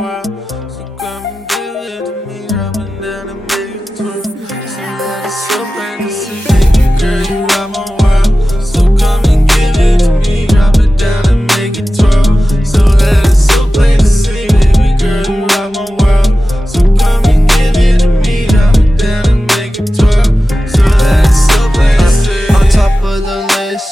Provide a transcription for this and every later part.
world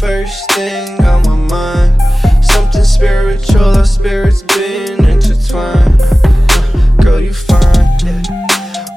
first thing on my mind. Something spiritual, our spirits been intertwined. Uh, girl, you fine.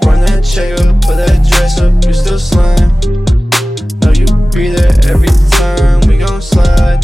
Run that check up, put that dress up, you still slime. Know you be there every time we gon' slide.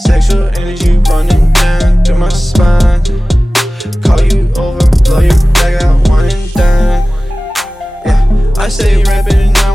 Sexual energy running down through my spine. Call you over, blow your bag out, one and done. Yeah, I say rapping.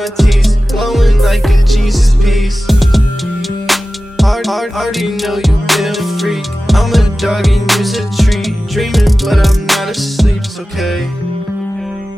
My T's. Glowing like a Jesus piece. Hard, hard, already know you been a freak. I'm a dog and you's a tree. Dreaming, but I'm not asleep. It's okay.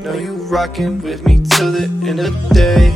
Know you rocking with me till the end of the day.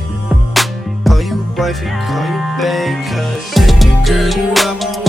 Call you wifey, call you babe, cause Baby girl, you are my